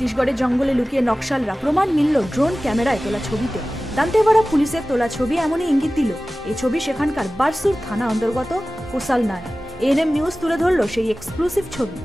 ছত্তিশগড়ের জঙ্গলে লুকিয়ে নকশালরা। প্রমাণ মিলল ড্রোন ক্যামেরায় তোলা ছবিতে। দান্তেওয়াড়া পুলিশের তোলা ছবি এমনই ইঙ্গিত দিল। এই ছবি সেখানকার বারসুর থানা অন্তর্গত কোসালনায় এএনএম নিউজ তুলে ধরল সেই এক্সক্লুসিভ ছবি।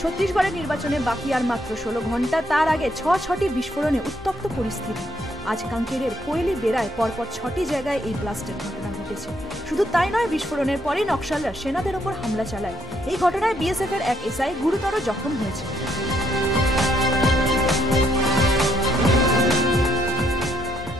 ছত্তিশগড়ের নির্বাচনে বাকি আর মাত্র ষোলো ঘণ্টা তার আগে ছ ছটি বিস্ফোরণে উত্তপ্ত পরিস্থিতি। আজ কাঙ্কেরের কোয়েলি বেড়ায় পরপর ছটি জায়গায় এই ব্লাস্টের ঘটনা ঘটেছে। শুধু তাই নয়, বিস্ফোরণের পরেই নকশালরা সেনাদের ওপর হামলা চালায়। এই ঘটনায় বিএসএফ এর এক এসআই গুরুতর জখম হয়েছে।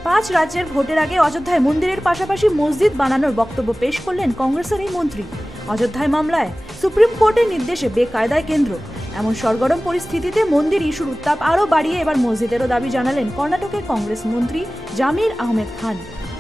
পাঁচ রাজ্যের ভোটের আগে অযোধ্যায় মন্দিরের পাশাপাশি মসজিদ বানানোর বক্তব্য পেশ করলেন কংগ্রেসের এই মন্ত্রী। অযোধ্যায় মামলায় সুপ্রিম কোর্টের নির্দেশে বেকায়দায় কেন্দ্র। এমন সরগরম পরিস্থিতিতে মন্দির ইস্যুর উত্তাপ আরও বাড়িয়ে এবার মসজিদেরও দাবি জানালেন কর্ণাটকের কংগ্রেস মন্ত্রী জামির আহমেদ খান।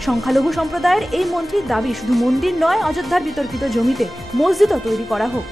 সংখ্যালঘু সম্প্রদায়ের এই মন্ত্রীর দাবি শুধু মন্দির নয়, অযোধ্যার বিতর্কিত জমিতে মসজিদও তৈরি করা হোক।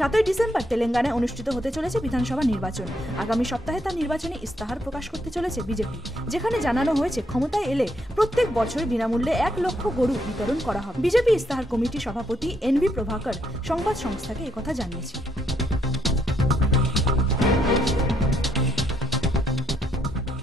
সাতই ডিসেম্বর তেলেঙ্গানায় অনুষ্ঠিত হতে চলেছে বিধানসভা নির্বাচন। আগামী সপ্তাহে তার নির্বাচনে ইস্তাহার প্রকাশ করতে চলেছে বিজেপি, যেখানে জানানো হয়েছে ক্ষমতায় এলে প্রত্যেক বছর বিনামূল্যে এক লক্ষ গরু বিতরণ করা হবে। বিজেপি ইস্তাহার কমিটি সভাপতি এনভি প্রভাকর সংবাদ সংস্থাকে একথা জানিয়েছে।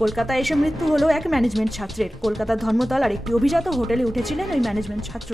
কলকাতায় এসে মৃত্যু হলো এক ম্যানেজমেন্ট ছাত্রের। কলকাতার ধর্মতলার একটি অভিজাত হোটেলে উঠেছিলেন ওই ম্যানেজমেন্ট ছাত্র।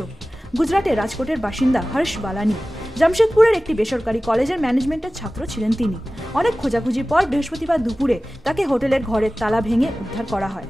গুজরাটের রাজকোটের বাসিন্দা হর্ষ বালানি। জামশেদপুরের একটি বেসরকারি কলেজের ম্যানেজমেন্টের ছাত্র ছিলেন তিনি। অনেক খোঁজাখুঁজির পর বৃহস্পতিবার দুপুরে তাকে হোটেলের ঘরের তালা ভেঙে উদ্ধার করা হয়।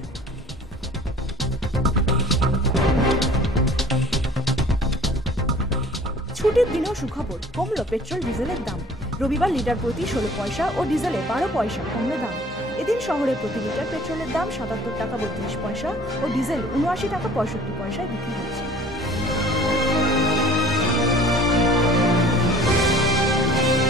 ছুটির দিনেও সুখবর, কমল পেট্রোল ডিজেলের দাম। রবিবার লিটার প্রতি ষোলো পয়সা ও ডিজেলে বারো পয়সা কমল দাম। এদিন শহরে প্রতি লিটার পেট্রোলের দাম সাতাত্তর টাকা বত্রিশ পয়সা ও ডিজেল উনআশি টাকা পঁয়ষট্টি পয়সায় বিক্রি হচ্ছে।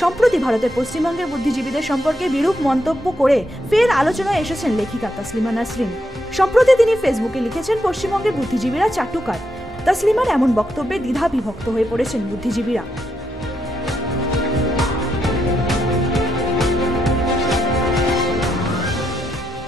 সম্প্রতি ভারতের পশ্চিমবঙ্গের বুদ্ধিজীবীদের সম্পর্কে বিরূপ মন্তব্য করে ফের আলোচনায় এসেছেন লেখিকা তাসলিমা নাসরিন। সম্প্রতি তিনি ফেসবুকে লিখেছেন, পশ্চিমবঙ্গের বুদ্ধিজীবীরা চাটুকার। তাসলিমার এমন বক্তব্যে দ্বিধা বিভক্ত হয়ে পড়েছেন বুদ্ধিজীবীরা।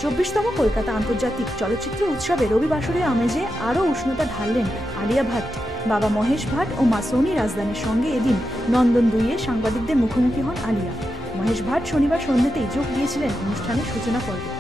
চব্বিশতম কলকাতা আন্তর্জাতিক চলচ্চিত্র উৎসবে রবিবাসরের আমেজে আরও উষ্ণতা ঢাললেন আলিয়া ভাট। বাবা মহেশ ভাট ও মা সোনি রাজধানীর সঙ্গে এদিন নন্দন দুইয়ে সাংবাদিকদের মুখোমুখি হন আলিয়া। মহেশ ভাট শনিবার সন্ধ্যেতেই যোগ দিয়েছিলেন অনুষ্ঠানের সূচনা পর্বে।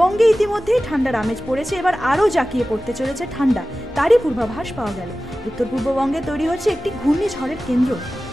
বঙ্গে ইতিমধ্যেই ঠান্ডার আমেজ পড়েছে, এবার আরও জাঁকিয়ে পড়তে চলেছে ঠান্ডা। তারই পূর্বাভাস পাওয়া গেল। উত্তর পূর্ববঙ্গে তৈরি হচ্ছে একটি ঘূর্ণিঝড়ের কেন্দ্র।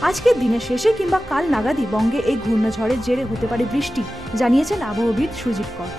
আজকের দিনের শেষে কিংবা কাল নাগাদি বঙ্গে এই ঘূর্ণিঝড়ের জেরে হতে পারে বৃষ্টি, জানিয়েছেন আবহবিদ সুজিত কর।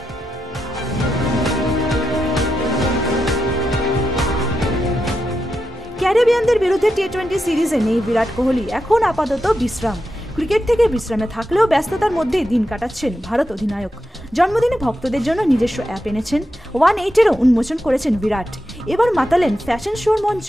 ক্যারিবিয়ানদের বিরুদ্ধে টি টোয়েন্টি সিরিজে নেই বিরাট কোহলি, এখন আপাতত বিশ্রাম। ক্রিকেট থেকে বিশ্রামে থাকলেও ব্যস্ততার মধ্যেই দিন কাটাচ্ছেন ভারত অধিনায়ক। জন্মদিনে ভক্তদের জন্য নিজস্ব অ্যাপ এনেছেন। ওয়ান এইটেরও উন্মোচন করেছেন বিরাট। এবার মাতালেন ফ্যাশন শোর মঞ্চ।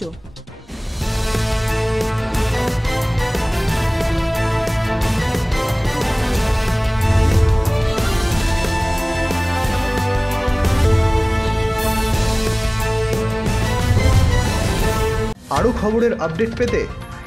আরও খবরের আপডেট পেতে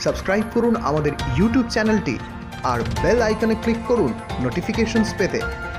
সাবস্ক্রাইব করুন আমাদের ইউটিউব চ্যানেলটি। আর বেল আইকনে ক্লিক করুন নোটিফিকেশনস পেতে।